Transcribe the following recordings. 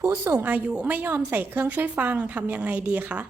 ผู้สูงอายุไม่ยอมใส่เครื่องช่วยฟังทำยังไงดีคะ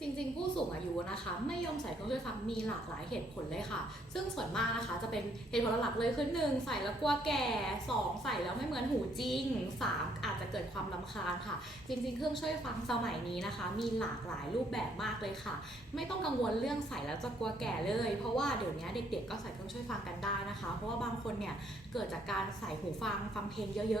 จริงๆ ผู้สูงอายุนะคะ ไม่ยอมใส่เครื่องช่วยฟังมีหลากหลายเหตุผลเลยค่ะ ซึ่งส่วนมากนะคะจะเป็นเหตุผลหลักเลยคือหนึ่งใส่แล้วกลัวแก่สองใส่แล้วไม่เหมือนหูจริงสามอาจจะเกิดความลำคาญค่ะ จริง ๆ เครื่องช่วยฟังสมัยนี้นะคะ มีหลากหลายรูปแบบมากเลยค่ะ ไม่ต้องกังวลเรื่องใส่แล้วจะกลัวแก่เลย เพราะว่าเดี๋ยวนี้เด็ก ๆ ก็ใส่เครื่องช่วยฟังกันได้นะคะ เพราะว่าบางคนเนี่ยเกิดจากการใส่หูฟังฟังเพลงเยอ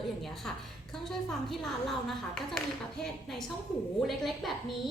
ะ ๆ อย่างเงี้ยค่ะ เครื่องช่วยฟังที่ร้านเรานะคะ ก็จะมีประเภทในช่องหูเล็ก ๆ แบบนี้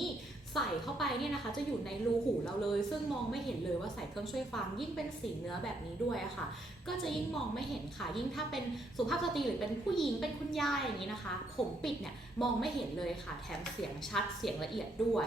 ใส่เข้าไปเนี่ยนะคะ จะอยู่ในรูหูเราเลย ซึ่งมองไม่เห็นเลยว่าใส่เครื่องช่วยฟัง ยิ่งเป็นสีเนื้อแบบนี้ด้วยอะค่ะ ก็จะยิ่งมองไม่เห็นค่ะ ยิ่งถ้าเป็นสุภาพสตรีหรือเป็นผู้หญิงเป็นคุณยายอย่างนี้นะคะ ผมปิดเนี่ยมองไม่เห็นเลยค่ะ แถมเสียงชัดเสียงละเอียดด้วย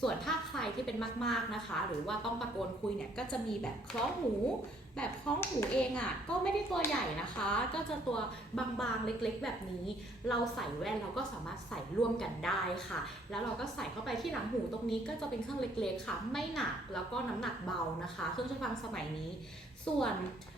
ส่วนถ้าใครที่เป็นมากๆนะคะ หรือว่าต้องตะโกนคุยเนี่ยก็จะมีแบบคล้องหูแบบคล้องหูเองอะ่ะก็ไม่ได้ตัวใหญ่นะคะ ก็จะตัวบางๆเล็กๆ แบบนี้ เราใส่แว่นเราก็สามารถใส่ ร่วมกันได้ค่ะ แล้วเราก็ใส่เข้าไปที่หลังหูตรงนี้ก็จะเป็นเครื่องเล็กๆค่ะ ไม่หนักแล้วก็น้ำหนักเบานะคะ เครื่องช่วยฟังสมัยนี้ ส่วน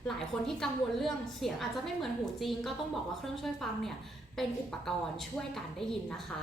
หลายคนที่กังวลเรื่องเสียงอาจจะไม่เหมือนหูจริง ก็ต้องบอกว่าเครื่องช่วยฟังเนี่ยเป็นอุปกรณ์ช่วยการได้ยินนะคะ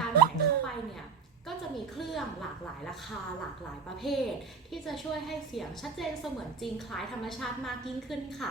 การใส่เข้าไปเนี่ยก็ จะมีเครื่องหลากหลายราคาหลากหลายประเภท ที่จะช่วยให้เสียงชัดเจนเสมือนจริงคล้ายธรรมชาติมากยิ่งขึ้นค่ะ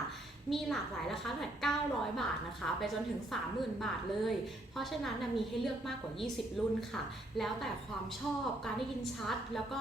มีหลากหลายราคาตั้งแต่900 บาทนะคะ ไปจนถึง 30,000 บาทเลย เพราะฉะนั้นนะมีให้เลือกมากกว่า 20 รุ่นค่ะ แล้วแต่ความชอบการได้ยินชัด แล้วก็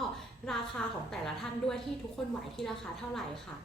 ราคาของแต่ละท่านด้วยที่ทุกคนไหวที่ราคาเท่าไหร่ค่ะ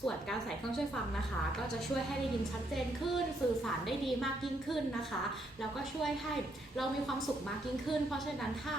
ส่วนการใส่เครื่องช่วยฟังนะคะ ก็จะช่วยให้ได้ยินชัดเจนขึ้น สื่อสารได้ดีมากยิ่งขึ้นนะคะ แล้วก็ช่วยให้เรามีความสุขมากยิ่งขึ้น เพราะฉะนั้นถ้า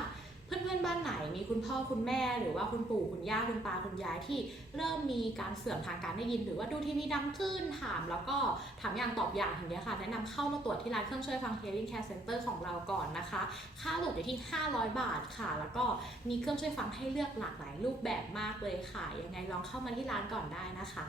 เพื่อนๆบ้านไหนมีคุณพ่อคุณแม่ หรือว่าคุณปู่คุณย่าคุณตาคุณยายที่เริ่มมีการเสื่อมทางการได้ยิน หรือว่าดูทีวีดังขึ้นถาม แล้วก็ถามอย่างตอบอย่างอย่างเงี้ยค่ะ แนะนำเข้ามาตรวจที่ร้านเครื่องช่วยฟัง Hearing Care Center ของเราก่อนนะคะ ค่าตรวจอยู่ที่ 500 บาทค่ะ แล้วก็มีเครื่องช่วยฟังให้เลือกหลากหลายรูปแบบมากเลยค่ะยังไงลองเข้ามาที่ร้านก่อนได้นะคะ